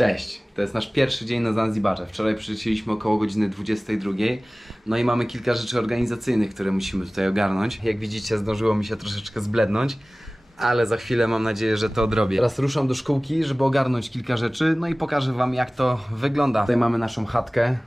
Cześć, to jest nasz pierwszy dzień na Zanzibarze. Wczoraj przylecieliśmy około godziny 22. No i mamy kilka rzeczy organizacyjnych, które musimy tutaj ogarnąć. Jak widzicie, zdążyło mi się troszeczkę zblednąć, ale za chwilę mam nadzieję, że to odrobię. Teraz ruszam do szkółki, żeby ogarnąć kilka rzeczy, no i pokażę wam jak to wygląda. Tutaj mamy naszą chatkę.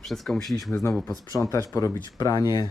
Wszystko musieliśmy znowu posprzątać, porobić pranie.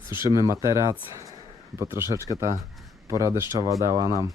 Suszymy materac, bo troszeczkę ta pora deszczowa dała nam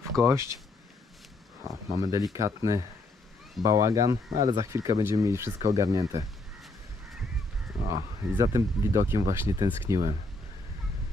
w kość. O, mamy delikatny bałagan, no ale za chwilkę będziemy mieli wszystko ogarnięte. O, i za tym widokiem właśnie tęskniłem.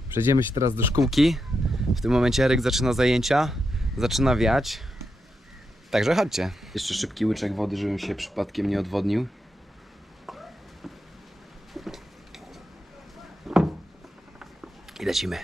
Przejdziemy się teraz do szkółki. W tym momencie Eryk zaczyna zajęcia, zaczyna wiać. Także chodźcie. Jeszcze szybki łyczek wody, żebym się przypadkiem nie odwodnił. I lecimy.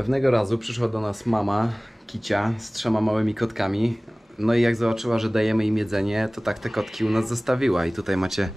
Pewnego razu przyszła do nas mama Kicia z trzema małymi kotkami. No i jak zobaczyła, że dajemy im jedzenie, to tak te kotki u nas zostawiła. I tutaj macie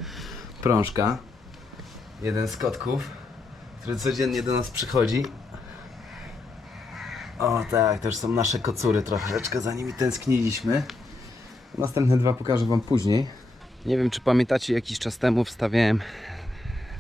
prążka. Jeden z kotków, który codziennie do nas przychodzi. O tak, to już są nasze kocury troszeczkę, za nimi tęskniliśmy. Następne dwa pokażę wam później. Nie wiem, czy pamiętacie, jakiś czas temu wstawiałem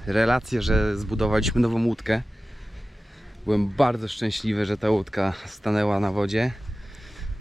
relację, że zbudowaliśmy nową łódkę. Byłem bardzo szczęśliwy, że ta łódka stanęła na wodzie.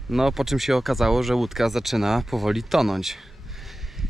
No, po czym się okazało, że łódka zaczyna powoli tonąć.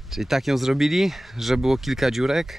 Czyli tak ją zrobili, że było kilka dziurek,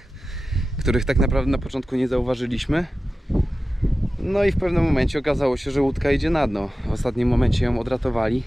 których tak naprawdę na początku nie zauważyliśmy. No i w pewnym momencie okazało się, że łódka idzie na dno. W ostatnim momencie ją odratowali.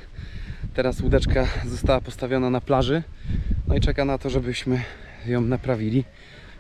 Teraz łódeczka została postawiona na plaży. No i czeka na to, żebyśmy ją naprawili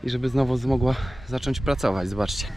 i żeby znowu mogła zacząć pracować. Zobaczcie.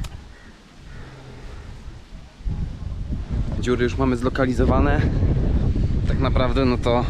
Dziury już mamy zlokalizowane. Tak naprawdę no to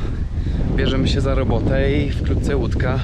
bierzemy się za robotę i wkrótce łódka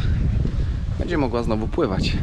będzie mogła znowu pływać.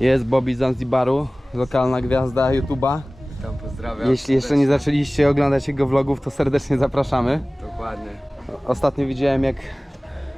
Jest Bobby z Zanzibaru, lokalna gwiazda YouTube'a. Tam pozdrawiam. Jeśli jeszcze nie zaczęliście oglądać jego vlogów, to serdecznie zapraszamy. Dokładnie. Ostatnio widziałem jak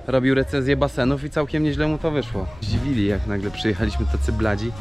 robił recenzję basenów i całkiem nieźle mu to wyszło. Zdziwili jak nagle przyjechaliśmy tacy bladzi.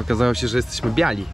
Okazało się, że jesteśmy biali.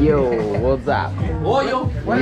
Yo, what's up?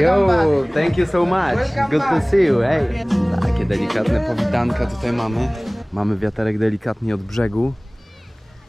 Yo, thank you so much. Good to see you, hey. Takie delikatne powitanka tutaj mamy. Mamy wiaterek delikatnie od brzegu.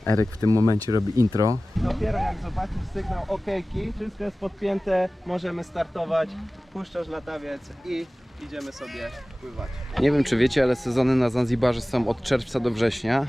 Eryk w tym momencie robi intro. Dopiero jak zobaczysz sygnał okejki, wszystko jest podpięte, możemy startować, puszczasz latawiec i idziemy sobie pływać. Nie wiem czy wiecie, ale sezony na Zanzibarze są od czerwca do września.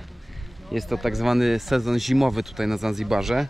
Jest to tak zwany sezon zimowy tutaj na Zanzibarze.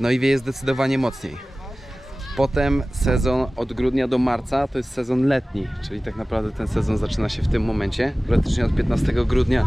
No i wieje zdecydowanie mocniej. Potem sezon od grudnia do marca to jest sezon letni, czyli tak naprawdę ten sezon zaczyna się w tym momencie. Praktycznie od 15 grudnia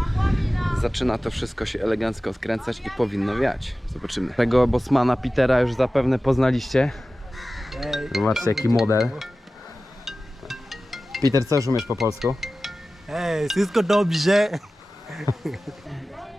zaczyna to wszystko się elegancko odkręcać i powinno wiać. Zobaczymy. Tego bosmana Petera już zapewne poznaliście. Zobaczcie jaki model. Peter, co już umiesz po polsku? Hej, wszystko dobrze!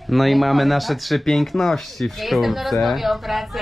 No i mamy nasze trzy piękności w Ja jestem na szkółce. rozmowie o pracę.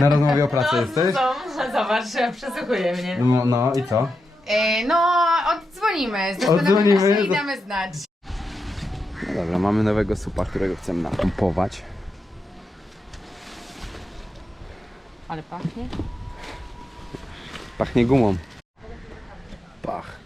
Na rozmowie o pracy jesteś? No, zobacz, przesłuchuje mnie. No, no i co? E, no, oddzwonimy. Odzwonimy. Zastanawiamy się i damy znać. No dobra, mamy nowego supa, którego chcemy napompować. Ale pachnie. Pachnie gumą. Pach.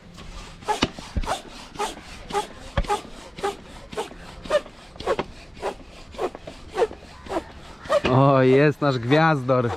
O, jest nasz gwiazdor.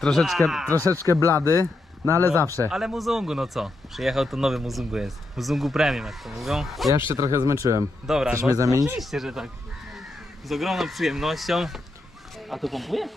Troszeczkę, troszeczkę blady, no ale zawsze. Ale Muzungu, no co? Przyjechał to nowy Muzungu jest. Muzungu Premium, jak to mówią. Ja już się trochę zmęczyłem. Dobra, Chcesz no mnie zamienić? oczywiście, że tak. Z ogromną przyjemnością. A to pompuje?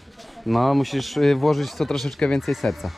No, musisz y, włożyć w to troszeczkę więcej serca.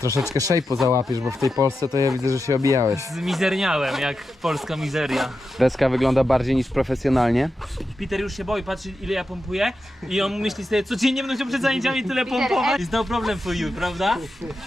Troszeczkę shape'u załapiesz, bo w tej Polsce to ja widzę, że się obijałeś. Zmizerniałem, jak polska mizeria. Deska wygląda bardziej niż profesjonalnie. Peter już się boi, patrzy ile ja pompuję i on myśli sobie, codziennie będę chciał przed zajęciami tyle pompować. It's no problem for you, prawda?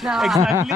No. Exactly.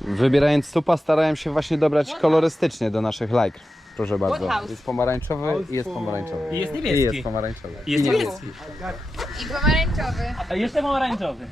Wybierając supa starałem się właśnie dobrać kolorystycznie do naszych lajk. Proszę bardzo. house? Jest pomarańczowy i jest pomarańczowy. I jest I jest niebieski. pomarańczowy. I jest niebieski. I pomarańczowy. A jeszcze pomarańczowy.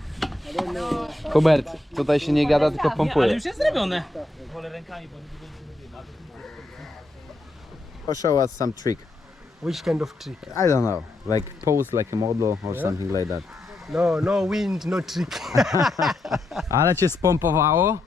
Hubert, tutaj się nie gada, tylko ale pompuje. już jest zrobione. Wolę rękami, bo Show us some trick. Which kind of trick? I don't know, like pose like a model or something like that. No, no wind, no trick. Ale cię spompowało?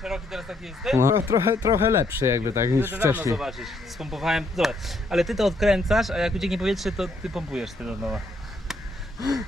Szeroki teraz taki jesteś? No, trochę, trochę lepszy jakby tak niż wcześniej. zobaczysz. Spompowałem. Zobacz. Ale ty to odkręcasz, a jak ucieknie powietrze, to ty pompujesz ty do nowa.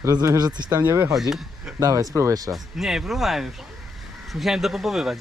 Rozumiem, że coś tam nie wychodzi. Dawaj, spróbuj jeszcze raz. Nie, próbowałem już. Już musiałem dopompowywać.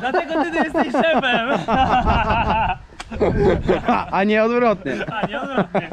Dlatego ty tu jesteś szefem. A nie odwrotnie. A nie odwrotnie.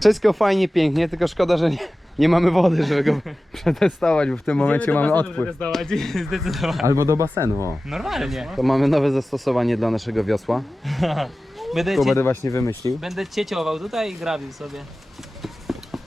Wszystko fajnie, pięknie, tylko szkoda, że nie, nie mamy wody, żeby go przetestować, bo w tym momencie mamy odpływ. przetestować, Zdecydowanie. Albo do basenu, o. Normalnie. To mamy nowe zastosowanie dla naszego wiosła. Będę, To cie... będę właśnie wymyślił. Będę cieciował tutaj i grabił sobie.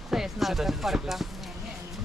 To jest Przyda nazwa się do parka. czegoś.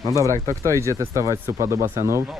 No dobra, to kto idzie testować supa do basenu? No,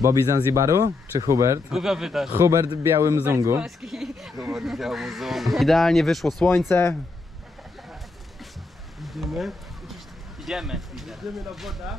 Bobby Zanzibaru czy Hubert? głupio pytasz. Hubert w białym zungu. Idealnie wyszło słońce. Idziemy. Idziemy. Idziemy na wodę.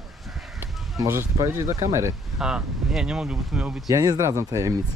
Możesz to powiedzieć do kamery. A, nie, nie mogę, bo tu miało być. Ja nie zdradzam tajemnic.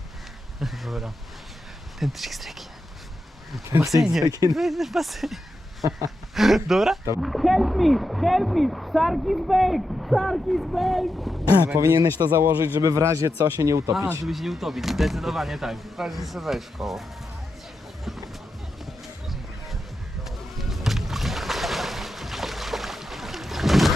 Dobra. Ten trik z treki. Ten basenie. W basenie. Dobra? Help me! Help me! Shark is back! Shark is back! Powinieneś to założyć, żeby w razie co się nie A, utopić. żeby się nie utopić. Zdecydowanie tak. Bardziej sobie weź w koło.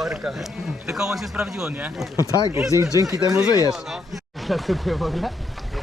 Amatorka. Te koło się sprawdziło, nie? tak, dzięki, dzięki temu żyjesz.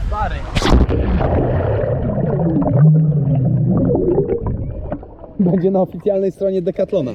Stary. Będzie na oficjalnej stronie Decathlona.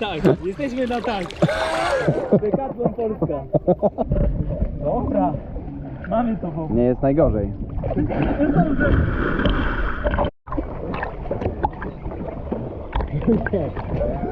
Tak, jesteśmy na tak. Decathlon Polska. Dobra. Mamy to w Nie jest najgorzej.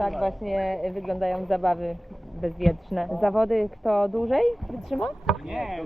Tak właśnie wyglądają zabawy bezwietrzne. Zawody kto dłużej wytrzyma? Nie,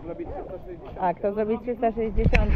A kto zrobi 360?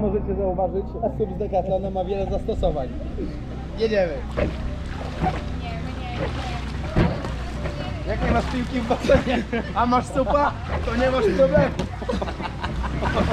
Możecie zauważyć, sub z Decathlona ma wiele zastosowań. Jedziemy. Jak nie masz piłki w basenie, a masz supa, to nie masz problemu.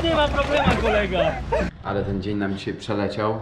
nie ma problemu, kolega. Ale ten dzień nam dzisiaj przeleciał.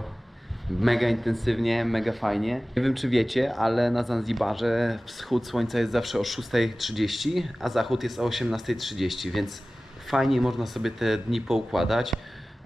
Mega intensywnie, mega fajnie. Nie wiem czy wiecie, ale na Zanzibarze wschód słońca jest zawsze o 6.30, a zachód jest o 18.30, więc fajnie można sobie te dni poukładać,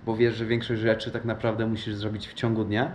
bo wiesz, że większość rzeczy tak naprawdę musisz zrobić w ciągu dnia.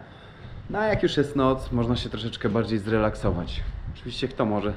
No a jak już jest noc, można się troszeczkę bardziej zrelaksować. Oczywiście kto może,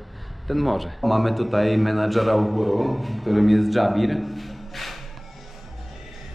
ten może. Mamy tutaj menadżera u góry, którym jest Jabir.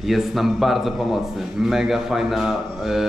Jest nam bardzo pomocny. Mega fajna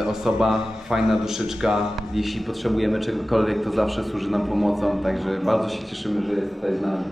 e, osoba, fajna duszyczka. Jeśli potrzebujemy czegokolwiek, to zawsze służy nam pomocą. Także bardzo się cieszymy, że jest tutaj z nami.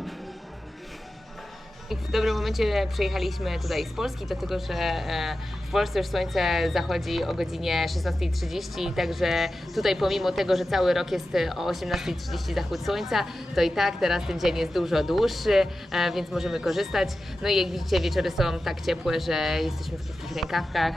W dobrym momencie przyjechaliśmy tutaj z Polski, dlatego że e, w Polsce już słońce zachodzi o godzinie 16.30, także tutaj pomimo tego, że cały rok jest e, o 18.30 zachód słońca, to i tak teraz ten dzień jest dużo dłuższy, e, więc możemy korzystać. No i jak widzicie wieczory są tak ciepłe, że jesteśmy w krótkich rękawkach,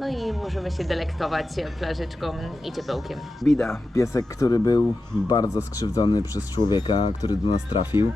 no i możemy się delektować plażyczką i ciepełkiem. Bida, piesek, który był bardzo skrzywdzony przez człowieka, który do nas trafił.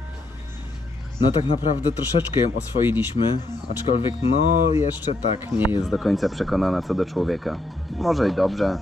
No tak naprawdę troszeczkę ją oswoiliśmy, aczkolwiek no jeszcze tak nie jest do końca przekonana co do człowieka. Może i dobrze,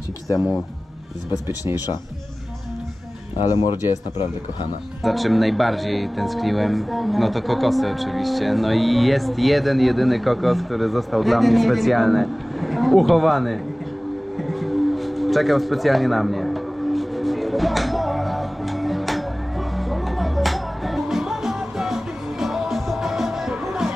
dzięki temu jest bezpieczniejsza. Ale Mordzia jest naprawdę kochana. Za czym najbardziej tęskniłem, no to kokosy oczywiście. No i jest jeden, jedyny kokos, który został dla mnie specjalny. Uchowany. Czekał specjalnie na mnie.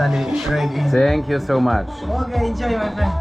Totally ready. Thank you so much. Okay, enjoy my friend.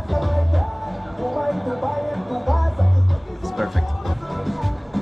It's perfect.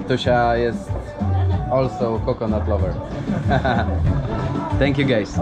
Tusia jest also coconut lover. Thank you guys.